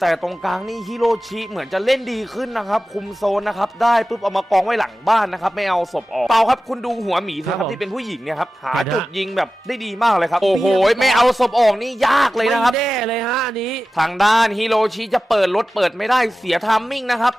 แต่ตรงกลางนี่ฮิโรชิเหมือนจะเล่นดีขึ้นนะครับ คุมโซนนะครับ ได้ปุ๊บเอามากองไว้หลังบ้านนะครับ ไม่เอาศพออกเปล่าครับคุณดูหัวหมีสิคครัรับบผมที่เป็นผู้หญิงเนี่ยครับหาเห็นฮะ จุดยิงแบบได้ดีมากเลยครับ โอ้โหไม่เอาศพออกนี่ยากเลยนะครับ ไม่แน่เลยฮะอันนี้ ทางด้านฮิโรชิจะเปิดรถเปิดไม่ได้เสียทามมิ่งนะครับ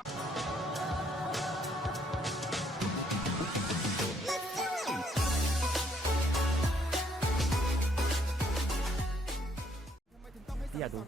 พี่อยากดู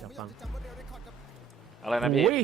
อยากฟัง อะไรนะพี่โอ้ย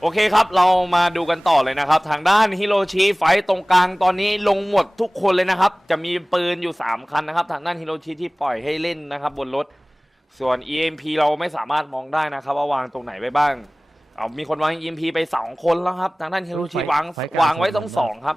โอเคครับ เรามาดูกันต่อเลยนะครับ ทางด้านฮิโรชิไฟต์ตรงกลางตอนนี้ลงหมดทุกคนเลยนะครับ จะมีปืนอยู่ 3 คันนะครับ ทางด้านฮิโรชิที่ปล่อยให้เล่นนะครับ บนรถ ส่วน EMP เราไม่สามารถมองได้นะครับ ว่าวางตรงไหนไว้บ้าง เอามีคนวาง EMP ไป 2 คนแล้วครับ ทางด้านฮิโรชิวางวางไว้ต้องสองครับ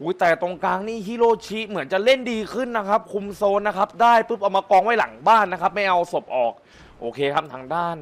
อุ้ยแต่ตรงกลางนี่ฮิโรชิเหมือนจะเล่นดีขึ้นนะครับ คุมโซนนะครับ ได้ปุ๊บเอามากองไว้หลังบ้านนะครับ ไม่เอาศพออก โอเคครับทางด้าน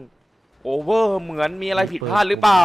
โอเวอร์เหมือนมีอะไรผิดพลาดหรือเปล่า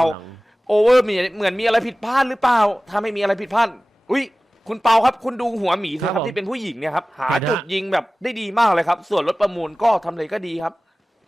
โอเวอร์มีเหมือนมีอะไรผิดพลาดหรือเปล่า ถ้าไม่มีอะไรผิดพลาด อุ้ยคุณเปาครับ คุณดูหัวหมีสิคครัรับบผมที่เป็นผู้หญิงเนี่ยครับ หาเห็นฮะจุดยิงแบบได้ดีมากเลยครับ ส่วนรถประมูลก็ทำเลก็ดีครับ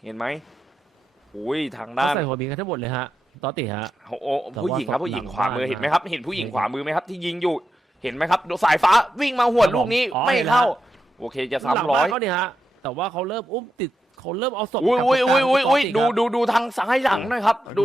เห็นไหมอุ้ยทางเขาด้านใส่หัวหมีกันทั้งหมดเลยฮะตอติฮะโอ้โอ้แต่ว่าผู้หญิงครับศพผู้หญิงหลังขวามือบ้านเห็นไหมครับ เห็นผู้หญิงขวามือไหมครับ ที่ยิงอยู่เห็นไหมครับดูสายฟ้าวิ่งมาหวดครับผมลูกนี้อ๋อไม่เห็นแล้วเข้า โอเคจะหลังซ้ำร้บ้าอนยเขาเนี่ยฮะแต่ว่าเขาเริ่มอุ้มติด เขาเริ่มเอาศพอุ้ยกลับอุ้ยมาอุ้ยอุ้ยอุ้ยกลางดูครับดูดูทางซ้ายหลังหน่อยครับ ดู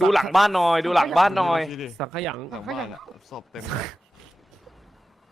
ดูหลังบ้านหน่อยดูหลังบ้านหน่อยสังขยังหลังบ้านอะศพเต็ม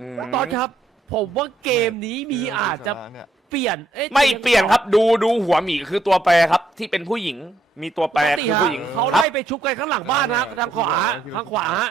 อืมตอนครับ ผมว่าเกมนี้มีอาจจะเนี่ยเปลี่ยนอ๊ะไม่เปลี่ยนครับ ดูดูหัวหมีคือตัวแปรครับ ที่เป็นผู้หญิง มีตัวแปรปกติคือฮะผู้หญิงเขาครับ ไล่ไปชุบกันข้างหลังบ้านนะทางขวาทางขวาฮะ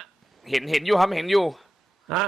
เห็นเห็นอยู่ครับเห็นอยู่ฮะ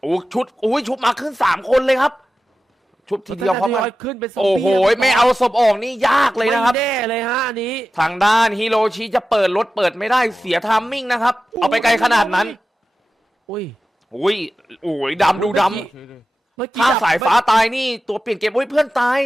โอ้ชุดโอ้ยชุบมาขึ้นสามคนเลยครับ ชุบทีเดียวพร้อมทกัยนอยขึ้นเป็นซมบี้โอ้โหไม่เอาศพออกนี่ยากเลยนะครับ ไม่แน่เลยฮะอันนี้ทางด้านฮิโรชิจะเปิดรถเปิดไม่ได้เสียทามมิ่งนะครับ เอาไปไกลขนาดนั้น อุ้ยอุ้ยโอ้ยดำดูดช่วยด้วยเมื่อำกี้ถ้าดับสายฟ้าตายนี่ตัวเปลี่ยนเกมโอ้ยเพื่อนตาย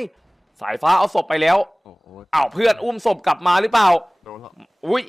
สายฟ้าเอาศพไปแล้วโอ้โหอ้าวเพื่อนอุ้มศพกลับมาหรือเปล่า โดนแล้ว อุ้ย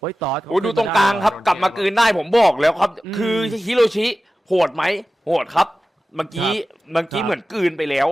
โอ้ยต่อโอ้ดูตรงกลางครับโดนเกมกลับมากลืนได้ผมบอกแล้วครับ อืม คือฮิโรชิโหดไหมโหดครับ เมื่อกี้ครับเมื่อกี้ครับเหมือนกลืนไปแล้ว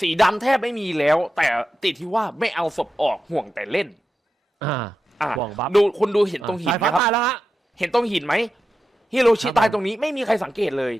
สีดำแทบไม่มีแล้ว แต่ติดที่ว่าไม่เอาศพออกห่วงแต่เล่น อ่าอะห่วงบัฟดูคุณดูเห็นตรงหินสายไหมฟ้าครับตายแล้วฮะเห็นตรงหินไหมฮิโรชิครับตายผมตรงนี้ไม่มีใครสังเกตเลย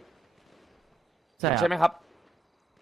ใช่ใช่ไหมครับ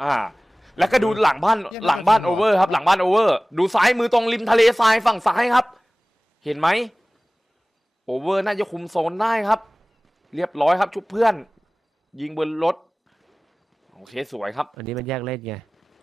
อ่า แล้วก็ดูหลังบ้านหลังบ้านโอเวอร์ครับ หลังบ้านโอเวอร์ ดูซ้ายมือตรงริมทะเลทรายฝั่งซ้ายครับ เห็นไหมโอเวอร์น่าจะคุมโซนได้ครับ เรียบร้อยครับชุบเพื่อน ยิงบนรถ โอเคสวยครับ อันนี้มันแยกเล่นไง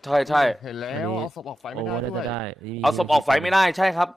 ใช่ใช่เห็นแล้อันวนี้ เอาศพออกไฟโอ้ไม่ได้ได้ด้วยได้นี่มีเอาศพออกไฟไม่ได้ใช่ครับ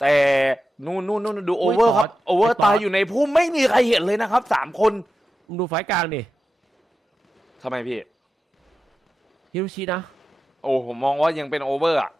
แต่นู่นนู่นนู่นดูโออุ้ยเวอร์ครับตอดโอเวอร์ไอ้ตอดตายอยู่ในพุ่มไม่มีใครเห็นเลยนะครับสามคนมึงดูไฟกลางดิทำไมพี่ ฮิโรชินะ โอ้ผมมองว่ายังเป็นโอเวอร์อะ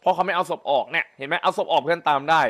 เพราะเขาไม่เอาศพออกเนี่ยเห็นไหมเอาศพออกเพื่อนตามได้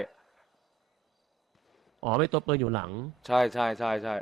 อ๋อไม่ตัวปืนอยู่หลัง ใช่ใช่ใช่ใช่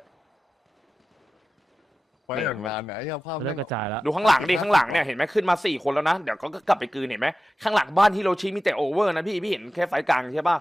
ไฟอย่างนานเนี่ยไอ้เหี้ยภาพมันเริ่มกระจายแล้วดูข้างหลังดิข้างหลังเนี่ยเห็นไหมขึ้นมาสี่คนแล้วนะเดี๋ยวก็กลับไปกลืนเห็นไหมข้างหลังบ้านที่โรชิมีแต่โอเวอร์นะพี่พี่เห็นแค่ไฟกลางใช่ป่ะ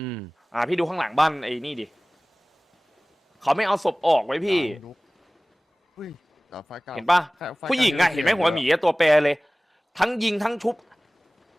อืมอ่าพี่ดูข้างหลังบ้านไอ้นี่ดิเขาไม่เอาศพออกไว้พี่อุ้ยแต่ไฟกลางเห็นป่ะไฟกลางผู้หญิงอะเห็นไหมหัวหมีอะตัวแปรเลย ทั้งยิงทั้งชุบ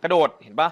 กระโดดเห็นป่ะ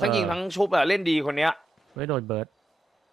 ทั้งยิงทั้งชุบอะเล่นดีคนเนี้ย ไม่โดนเบิร์ด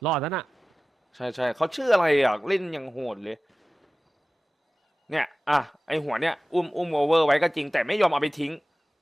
รอดนั่นน่ะ ใช่ใช่เขาชื่ออะไรอะเล่นอยังโหดเลย เนี่ยอะไอหัวเนี่ยอุ้มอุ้มโอเวอร์ไว้ก็จริง แต่ไม่ยอมเอาไปทิ้ง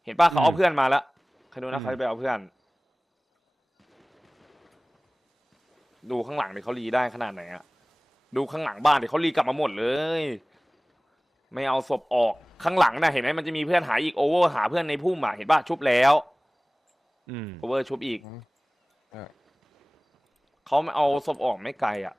เห็นป่ะเขาเอาเพื่อนมาแล้วใครดูนะใครไปเอาเพื่อน ดูข้างหลังเดี๋ยวเขารีได้ขนาดไหนอะดูข้างหลังบ้านเดี๋ยวเขารีกลับมาหมดเลย ไม่เอาศพออกข้างหลังนะเห็นไหมมันจะมีเพื่อนหาอีกโอเวอร์หาเพื่อนในพุ่มอะเห็นป่ะชุบแล้วอืมโอเวอร์ชุบอีกเออเขาไม่เอาศพออกไม่ไกลอะ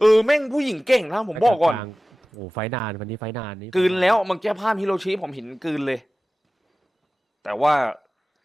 เออแม่งผู้หญิงเก่งนะผมบอกก่อนลางๆโอ้ไฟนานวันนี้ไฟนานนี่กลืนแล้วมันแก้ภาพฮิโรชิผมเห็นกลืนเลย แต่ว่า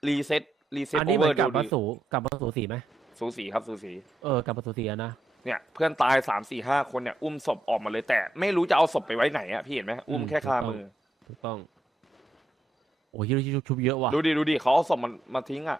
รีเซ็ตรีเซ็ตอันโอนี้เวมัอนร์กลัดูบมาดีสู่กลับมาสู่สีไหมสูสีครับสูสี เออกลับมาสู่สีอะนะ เนี่ยเพื่อนตายสามสี่ห้าคนเนี่ย อุ้มศพออกมาเลยแต่ไม่รู้จะเอาศพไปไว้ไหนอะพี่เห็นไหมอุ้มแค่คามือ ถูกต้อง โอ้ฮิโรชิชุบเยอะว่ะดูดิดูดิเขาเอาศพมันมาทิ้งอะ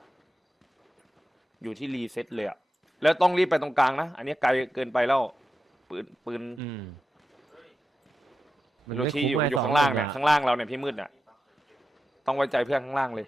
อยู่ที่รีเซ็ตเลยอะ แล้วต้องรีบไปตรงกลางนะ อันนี้ไกลเกินไปแล้ว ปืนปืนอืมฮิโรชิไอยู่อยู่สข้างล่างเนี่ยคข้างล่างเราเนี่ยพี่มืดอะต้องไว้ใจเพื่อนข้างล่างเลย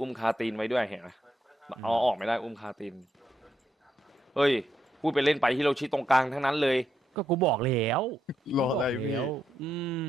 อุ้มคาตีนไว้ด้วยเห็นไหมเอาออกไม่ได้อุ้มคาตีนเฮ้ยพูดไปเล่นไปฮิโรชิตรงกลางทั้งนั้นเลย ก็กูบอกแล้วรออะไรกูบกพี่ แล้วอืม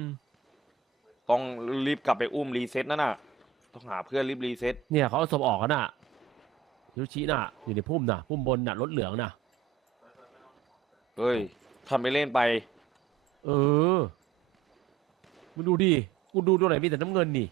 ต้องรีบกลับไปอุ้มรีเซ็ตนั่นน่ะ ต้องหาเพื่อนรีบรีเซ็ตเนี่ยเขาเอาศพออกกันน่ะยูชิน่ะ อยู่ในพุ่มน่ะพุ่มบนน่ะรถเหลืองน่ะ เฮ้ยทำไปเล่นไปเออมึงดูดิกูดูตัวไหนมีแต่น้ำเงินนี่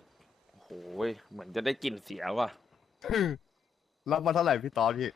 โอ้โหยเหมือนจะได้กลิ่นเสียว่ะรับมาเท่าไหร่พี่ตอนพี่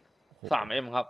สามเอ็มครับ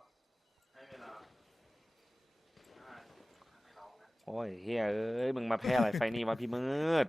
โอ้ยเฮียเอ้ยมึงมาแพ้อะไรไฟนี่มาพี่มืด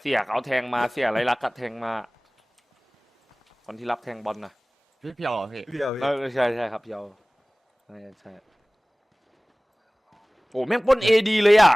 เสียเขาแทงมาเสียไรลักษณ์ก็แทงมา คนที่รับแทงบอลนะพี่เพียวเหรอพี่ เดียวเออใช่ใช่ครับเยาใช่ใช่ โอ้แม่งปล้นเอดีเลยอะ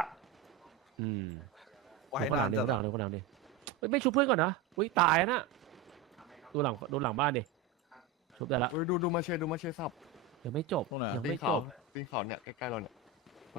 อืมไว้ดูข้างหนาลันงดิจัข้างหลังดิข้างหลังดิเฮ้ยไม่ชุบเพื่อนก่อนนะอุ้ยตายอะนะดูหลังดูหลังบ้านดิชุบได้ละเอ้ยดูดูมาเชดูมาเชสับยังไม่จบยังตีไม่เขาจบตีเขาเนี่ยใกล้ๆเราเนี่ย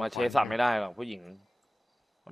มาเชสับไม่ได้หรอกผู้หญิง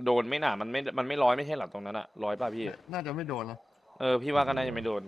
โดนไม่หนามันไม่มันไม่ร้อยไม่ใช่หรอตรงนั้นอะร้อยป่ะพี่ น่าจะไม่โดนนะเออพี่ว่าก็น่าจะไม่โดน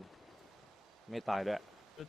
ไม่ตายด้วย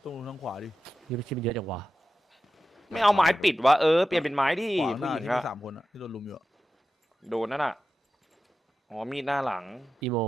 ตรงทางขวาดิยูชิมันเยอะจังวะ ไม่เอาไม้ปิดวะเออเปลี่ยนเป็นไม้ดิขวาหผู้น้าหญิงที่มีอะสามคนอะที่โดนลุมอยู่อะโดนนั่นอะอ๋อมีดหน้าหลัง อีโม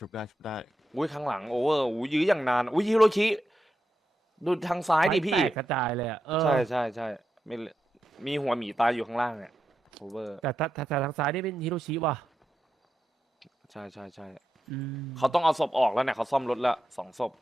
ชุบได้ชุบได้อุ้ยข้างหลังโอเวอร์อุ้ยยื้ออย่างนานอุ้ยฮิโรชิดูทางซ้ายดิพี่ แตกกระจายเลยอะเออใช่ใช่ใช่ไม่เลมีหัวหมีตายอยู่ข้างล่างเนี่ยโอเวอร์แต่ถ้าถ้าแต่ทางซ้ายนี่เป็นฮิโรชิว่ะใช่ใช่ใช่อืมเขาต้องเอาศพออกแล้วเนี่ยเขาซ่อมรถละสองศพ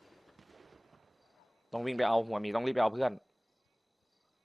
ต้องวิ่งไปเอาหัวหมีต้องรีบไปเอาเพื่อน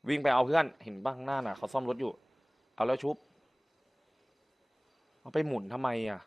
วิ่งไปเอาเพื่อน เห็นบ้างหน้าน่ะเขาซ่อมรถอยู่ เอาแล้วชุบ เอาไปหมุนทำไมอะ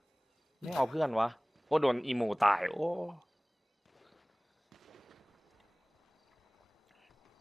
ไม่เอาเพื่อนวะโอ้โดนอีโมตาย โอ้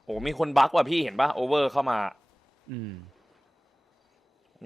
โอ้มีคนบั๊กว่ะพี่เห็นปะโอเวอร์เข้ามา อืม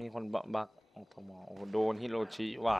มีคนบักบักออกทมโอ้โหโดนฮิโรชิว่ะ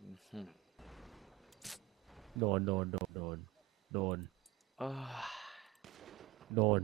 อื้อหือโดนโดนโดนโดน โดน เอ้ยโดน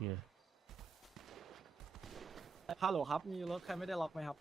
เนี่ยฮัลโหลครับ มีรถใครไม่ได้ล็อกไหมครับ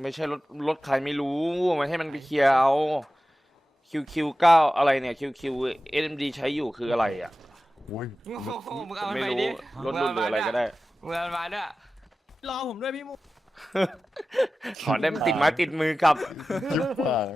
ไม่ใช่รถรถใครไม่รู้มันให้มันไปเคลียร์เอา QQ 9 อะไรเนี่ย QQ SMD ใช้อยู่คืออะไรอะ โอ้ยโอ้โหมึงเอามันไม่ไปรู้ดิรถรุ่นหรืออะไรก็ได้ มึงเอามันมาด้วยรอผมด้วยพี่มู ขอได้ติดไม้ติดมือกลับชิบหาย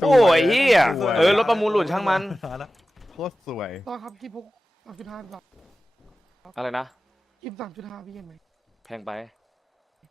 โอ้ยเฮียเออรถประมูลหลุดช่างมัน โคตรสวย ต่อครับพี่พุกสามจุดห้าครับอะไรนะยิบสามจุดห้าพี่เห็นไหมแพงไป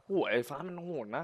โอ้ยไอ้ฟ้ามันโหดนะ